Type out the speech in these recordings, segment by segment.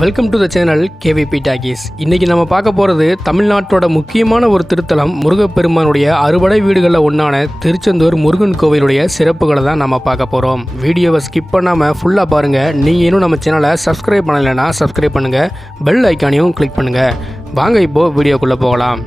Welcome to the channel KVP talkies இன்றைக்கி நம்ம பார்க்க போகிறது தமிழ்நாட்டோட முக்கியமான ஒரு திருத்தலம் முருகப்பெருமானுடைய அறுபடை வீடுகளில் ஒன்றான திருச்செந்தூர் முருகன் கோவிலுடைய சிறப்புகளை தான் நம்ம பார்க்க போகிறோம் வீடியோவை ஸ்கிப் பண்ணாமல் ஃபுல்லாக பாருங்கள் நீங்கள் இன்னும் நம்ம சேனலை சப்ஸ்கிரைப் பண்ணலைன்னா சப்ஸ்கிரைப் பண்ணுங்கள் பெல் ஐக்கானையும் கிளிக் பண்ணுங்கள் வாங்க இப்போது வீடியோக்குள்ளே போகலாம்.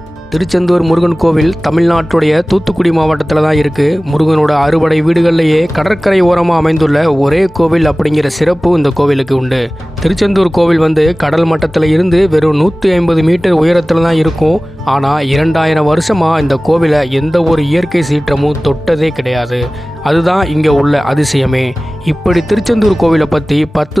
திருச்செந்தூர் முருகன் கோவில் தமிழ்நாட்டுடைய தூத்துக்குடி மாவட்டத்தில் தான் இருக்குது முருகனோட அறுபடை வீடுகள்லேயே கடற்கரை ஓரமாக அமைந்துள்ள ஒரே கோவில் அப்படிங்கிற சிறப்பு இந்த கோவிலுக்கு உண்டு. திருச்செந்தூர் கோவில் வந்து கடல் மட்டத்தில் இருந்து வெறும் நூற்றி ஐம்பது மீட்டர் உயரத்தில் தான் இருக்கும். ஆனால் இரண்டாயிரம் வருஷமாக இந்த கோவிலை எந்த ஒரு இயற்கை சீற்றமும் தொட்டதே கிடையாது. அதுதான் இங்கே உள்ள அதிசயமே. இப்படி திருச்செந்தூர் கோவிலை பற்றி பத்து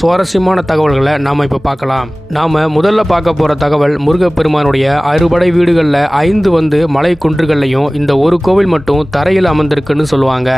சுவாரஸ்யமான தகவல்களை நாம் இப்போ பார்க்கலாம். நாம் முதல்ல பார்க்க போகிற தகவல் முருகப்பெருமானுடைய அறுபடை வீடுகளில் ஐந்து வந்து மலை குன்றுகள்லையும் இந்த ஒரு கோவில் மட்டும் தரையில் அமர்ந்திருக்குன்னு சொல்லுவாங்க.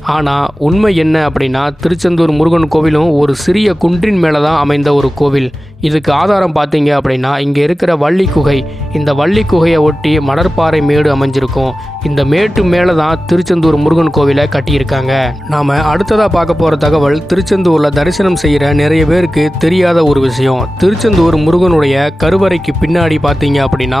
ஆனால் உண்மை என்ன அப்படின்னா திருச்செந்தூர் முருகன் கோவிலும் ஒரு சிறிய குன்றின் மேலே தான் அமைந்த ஒரு கோவில். இதுக்கு ஆதாரம் பார்த்தீங்க அப்படின்னா இங்கே இருக்கிற வள்ளி குகை. இந்த வள்ளி குகையை ஒட்டி மணற்பாறை மேடு அமைஞ்சிருக்கும். இந்த மேட்டு மேலே தான் திருச்செந்தூர் முருகன் கோவிலை கட்டியிருக்காங்க. நாம் அடுத்ததாக பார்க்க போகிற தகவல் திருச்செந்தூரில் தரிசனம் செய்கிற நிறைய பேருக்கு தெரியாத ஒரு விஷயம். திருச்செந்தூர் முருகனுடைய கருவறைக்கு பின்னாடி பார்த்தீங்க அப்படின்னா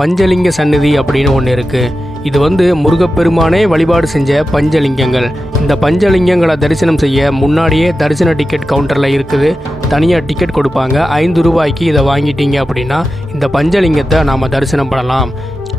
பஞ்சலிங்க சந்நிதி அப்படின்னு ஒன்று இருக்குது இது வந்து முருகப்பெருமானே வழிபாடு செஞ்ச பஞ்சலிங்கங்கள். இந்த பஞ்சலிங்கங்களை தரிசனம் செய்ய முன்னாடியே தரிசன டிக்கெட் கவுண்டரில் இருக்குது. தனியாக டிக்கெட் கொடுப்பாங்க. ஐந்து ரூபாய்க்கு இதை வாங்கிட்டீங்க அப்படின்னா இந்த பஞ்சலிங்கத்தை நாம் தரிசனம் பண்ணலாம்.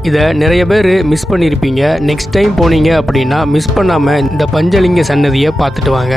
இதை நிறைய பேர் மிஸ் பண்ணியிருப்பீங்க நெக்ஸ்ட் டைம் போனீங்க அப்படின்னா மிஸ் பண்ணாமல் இந்த பஞ்சலிங்க சன்னதியை பார்த்துட்டு வாங்க.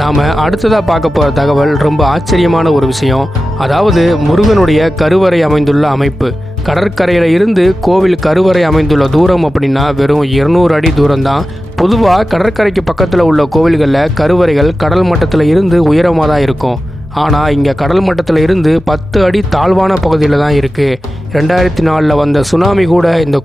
நாம் அடுத்ததாக பார்க்க போகிற தகவல் ரொம்ப ஆச்சரியமான ஒரு விஷயம். அதாவது முருகனுடைய கருவறை அமைந்துள்ள அமைப்பு. கடற்கரையில் இருந்து கோவில் கருவறை அமைந்துள்ள தூரம் அப்படின்னா வெறும் இருநூறு அடி தூரம்தான். பொதுவாக கடற்கரைக்கு பக்கத்தில் உள்ள கோவில்களில் கருவறைகள் கடல் மட்டத்தில் இருந்து உயரமாக தான் இருக்கும். ஆனால் இங்கே கடல் மட்டத்தில் இருந்து பத்து அடி தாழ்வான பகுதியில் தான் இருக்குது ரெண்டாயிரத்தி நாலில் வந்த சுனாமி கூட இந்த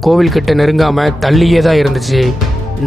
கோவில்கிட்ட நெருங்காமல் தள்ளியே தான் இருந்துச்சு.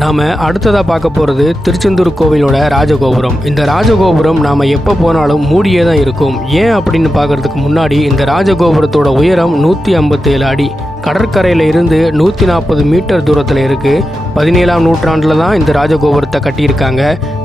நாம் அடுத்ததாக பார்க்க போகிறது திருச்செந்தூர் கோவிலோட ராஜகோபுரம். இந்த ராஜகோபுரம் நாம் எப்போ போனாலும் மூடியே தான் இருக்கும். ஏன் அப்படின்னு பார்க்கறதுக்கு முன்னாடி இந்த ராஜகோபுரத்தோட உயரம் நூற்றி ஐம்பத்தேழு அடி. கடற்கரையில் இருந்து நூற்றி நாற்பது மீட்டர் தூரத்தில் இருக்குது பதினேழாம் நூற்றாண்டில் தான் இந்த ராஜகோபுரத்தை கட்டியிருக்காங்க.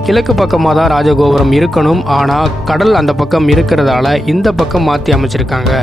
கிழக்கு பக்கமாக தான் ராஜகோபுரம் இருக்கணும். ஆனால் கடல் அந்த பக்கம் இருக்கிறதால இந்த பக்கம் மாற்றி அமைச்சிருக்காங்க.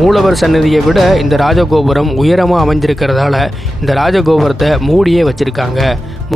மூலவர் சன்னதியை விட இந்த ராஜகோபுரம் உயரமாக அமைஞ்சிருக்கிறதால இந்த ராஜகோபுரத்தை மூடியே வச்சுருக்காங்க.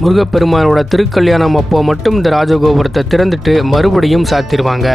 முருகப்பெருமானோட திருக்கல்யாணம் அப்போ மட்டும் இந்த ராஜகோபுரத்தை திறந்துட்டு மறுபடியும் சாத்திடுவாங்க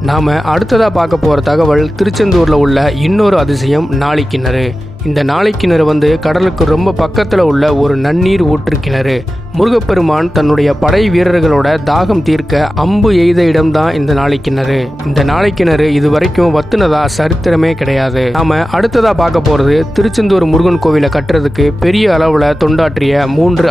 நாம் அடுத்ததாக பார்க்க போகிற தகவல் திருச்செந்தூரில் உள்ள இன்னொரு அதிசயம் நாளிக்கிணறு. இந்த நாளிக்கிணறு வந்து கடலுக்கு ரொம்ப பக்கத்தில் உள்ள ஒரு நன்னீர் ஊற்று கிணறு முருகப்பெருமான் தன்னுடைய படை வீரர்களோட தாகம் தீர்க்க அம்பு எய்த இடம்தான் இந்த நாளிக்கிணறு. இந்த நாளிக்கிணறு இது வரைக்கும் வத்துனதா சரித்திரமே கிடையாது. நாம அடுத்ததா பார்க்க போறது திருச்செந்தூர் முருகன் கோவிலை கட்டுறதுக்கு பெரிய அளவுல தொண்டாற்றிய மூன்று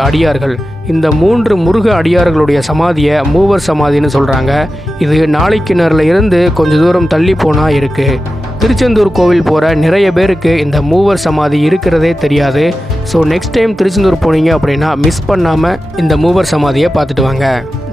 அடியார்கள். இந்த மூன்று முருக அடியார்களுடைய சமாதியை மூவர் சமாதின்னு சொல்றாங்க. இது நாளிக்கிணறுல இருந்து கொஞ்ச தூரம் தள்ளி போனா இருக்கு. திருச்செந்தூர் கோவில் போகிற நிறைய பேருக்கு இந்த மூவர் சமாதி இருக்கிறதே தெரியாது. ஸோ நெக்ஸ்ட் டைம் திருச்செந்தூர் போனீங்க அப்படின்னா மிஸ் பண்ணாமல் இந்த மூவர் சமாதியை பார்த்துட்டு வாங்க.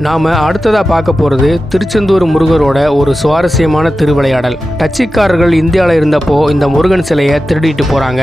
நாம் அடுத்ததாக பார்க்க போகிறது திருச்செந்தூர் முருகரோட ஒரு சுவாரஸ்யமான திருவிளையாடல். டச்சுக்காரர்கள் இந்தியாவில் இருந்தப்போ இந்த முருகன் சிலையை திருடிட்டு போகிறாங்க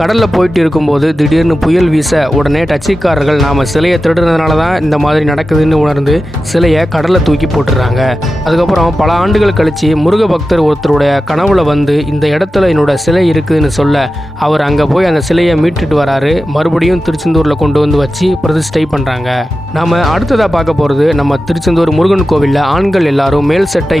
கடலில் போயிட்டு இருக்கும்போது திடீர்னு புயல் வீச உடனே டச்சிக்காரர்கள் நாம் சிலையை திருடுறதுனால தான் இந்த மாதிரி நடக்குதுன்னு உணர்ந்து சிலையை கடலில் தூக்கி போட்டுடுறாங்க. அதுக்கப்புறம் பல ஆண்டுகள் கழித்து முருக பக்தர் ஒருத்தருடைய கனவுல வந்து இந்த இடத்துல என்னோட சிலை இருக்குதுன்னு சொல்ல அவர் அங்கே போய் அந்த சிலையை மீட்டுட்டு வராரு. மறுபடியும் திருச்செந்தூரில் கொண்டு வந்து வச்சு பிரதிஷ்டை பண்ணுறாங்க நாம் அடுத்ததாக பார்க்க போகிறது நம்ம திருச்செந்தூர் முருகன் கோவிலில் ஆண்கள் எல்லாரும் மேல் சட்டை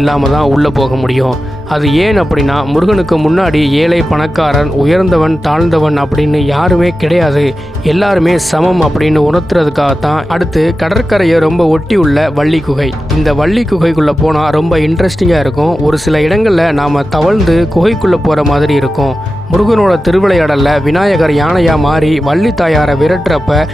இல்லாமல் தான் உள்ளே போக முடியும். அது ஏன் அப்படின்னா முருகனுக்கு முன்னாடி ஏழை பணக்காரன் உயர்ந்தவன் தாழ்ந்தவன் அப்படின்னு யாருமே கிடையாது. எல்லாருமே சமம் அப்படின்னு உணர்த்துறதுக்காகத்தான் அடுத்து கடற்கரையை ரொம்ப ஒட்டி உள்ள வள்ளி குகை. இந்த வள்ளி குகைக்குள்ளே போனால் ரொம்ப இன்ட்ரெஸ்டிங்காக இருக்கும். ஒரு சில இடங்களில் நாம் தவழ்ந்து குகைக்குள்ளே போகிற மாதிரி இருக்கும். முருகனோட திருவிளையாடலில் விநாயகர் யானையாக மாறி வள்ளி தாயாரை விரட்டுறப்ப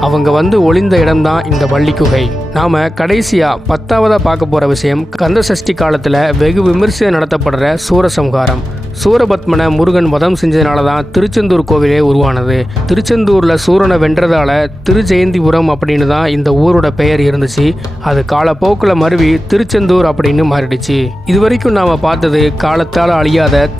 அவங்க வந்து ஒளிந்த இடம்தான் இந்த வள்ளி குகை. நாம் கடைசியாக பத்தாவதாக பார்க்க போகிற விஷயம் கந்தசஷ்டி காலத்தில் வெகு விமர்சையாக நடத்தப்படுற சூரசம்ஹாரம். சூரபத்மனை முருகன் வதம் செஞ்சதுனால தான் திருச்செந்தூர் கோவிலே உருவானது. திருச்செந்தூரில் சூரனை வென்றதால திருஜெயந்திபுரம் அப்படின்னு தான் இந்த ஊரோட பெயர் இருந்துச்சு. அது காலப்போக்கில் மருவி திருச்செந்தூர் அப்படின்னு மாறிடுச்சு. இது வரைக்கும் நாம் பார்த்தது காலத்தால் அழியாத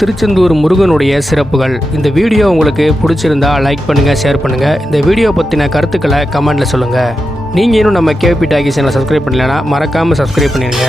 திருச்செந்தூர் முருகனுடைய சிறப்புகள். இந்த வீடியோ உங்களுக்கு பிடிச்சிருந்தா லைக் பண்ணுங்கள் ஷேர் பண்ணுங்கள் இந்த வீடியோ பற்றின கருத்துக்களை கமெண்ட்டில் சொல்லுங்கள் நீங்கள் இன்னும் நம்ம கேபி டாக்கி சேனலை சப்ஸ்கிரைப் பண்ணலன்னா மறக்காமல் சப்ஸ்கிரைப் பண்ணிடுங்க